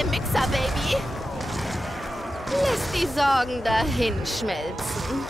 Im Mixer, Baby. Lässt die Sorgen dahin schmelzen.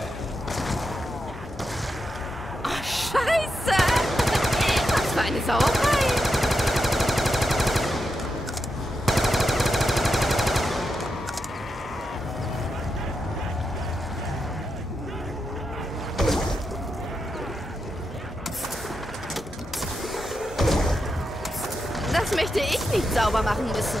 möchte ich nicht sauber machen müssen.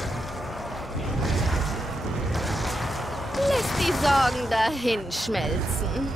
Lässt die Sorgen dahin schmelzen.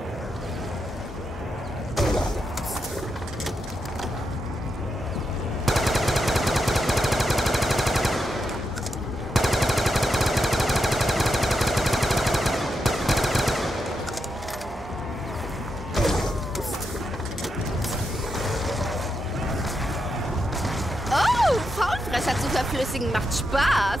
verflüssigen macht Spaß.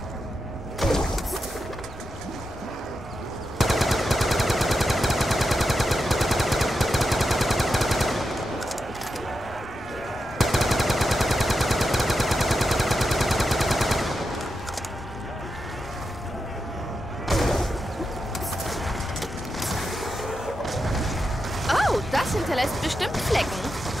hinterlässt bestimmt Flecken.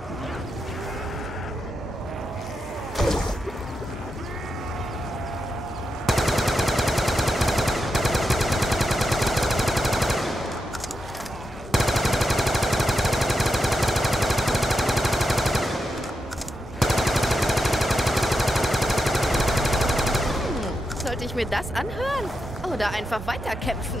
Ich mir das anhören? Oder einfach weiterkämpfen?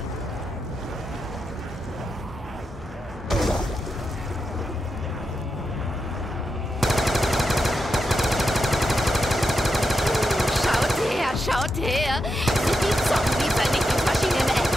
Schaut her, schaut her! Sind die Zombie-Vernichtungsmaschinen Action!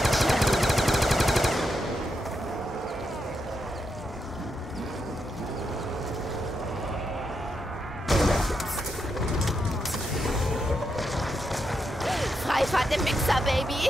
Freifahrt im Mixer, Baby.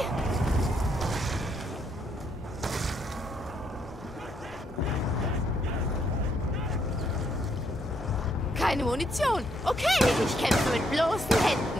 Keine Munition. Okay, ich kämpfe mit bloßen Händen.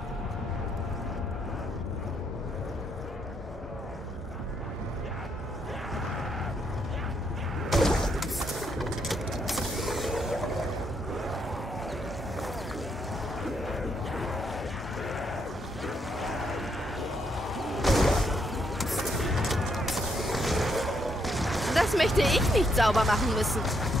Das möchte ich nicht sauber machen müssen.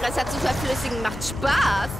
Fleischfresser zu verflüssigen macht Spaß.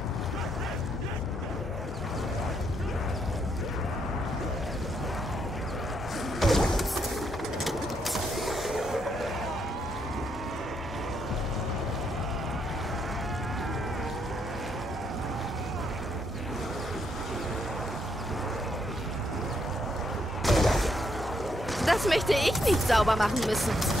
Das möchte ich nicht sauber machen müssen.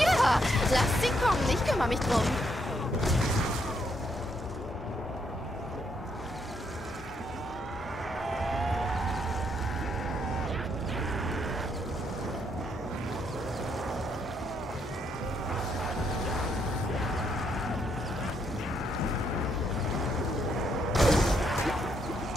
Ja, lasst sie kommen, ich kümmere mich drum.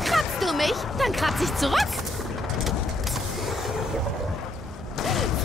Kratzt du mich? Dann kratze ich zurück.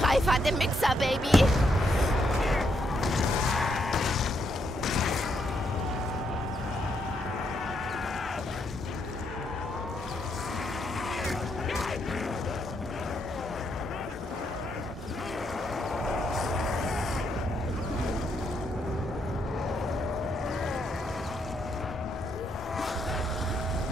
Freifahrt im Mixer, Baby.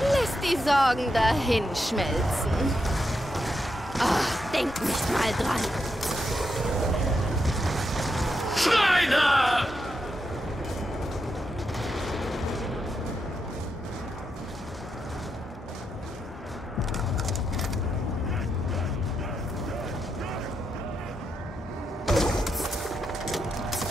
Lässt die Sorgen dahin schmelzen. Ach, denk nicht mal dran. Schreiner!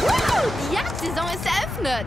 Wow, die Jagdsaison ist eröffnet.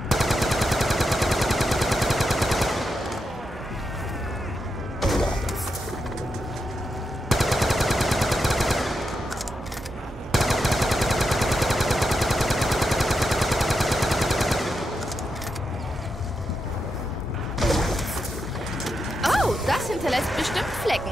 Oh, das hinterlässt bestimmt Flecken.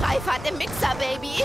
Freifahrt im Mixer, Baby.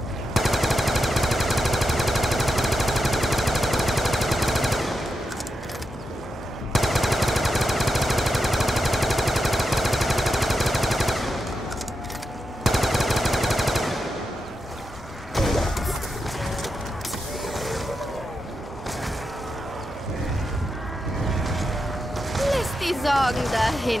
Lässt die Sorgen dahin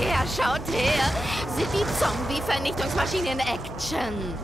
her, schaut her. Sind die Zombie-Vernichtungsmaschinen Action?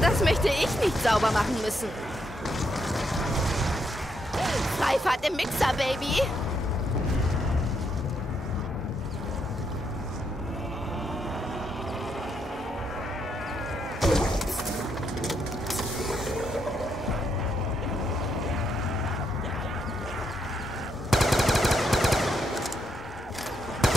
Das möchte ich nicht sauber machen müssen. Freifahrt im Mixer, Baby.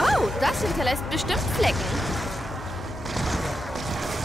Oh, das hinterlässt bestimmt Flecken.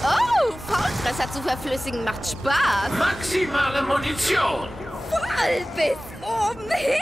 Oh, Faulfresser zu verflüssigen macht Spaß. Maximale Munition. Voll bis oben hin.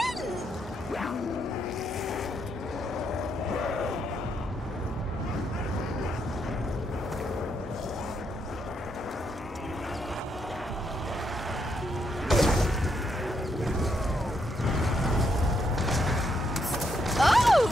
Oh,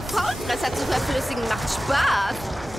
Faulfresser zu verflüssigen macht Spaß.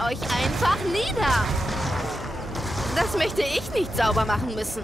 Euch einfach nieder. Das möchte ich nicht sauber machen müssen.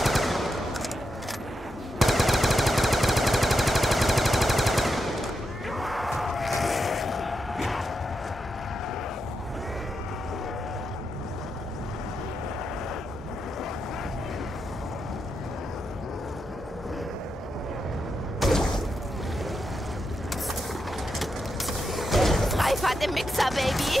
Freifahrt im Mixer, Baby.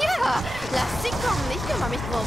Ja, lasst sie kommen, ich kümmere mich drum.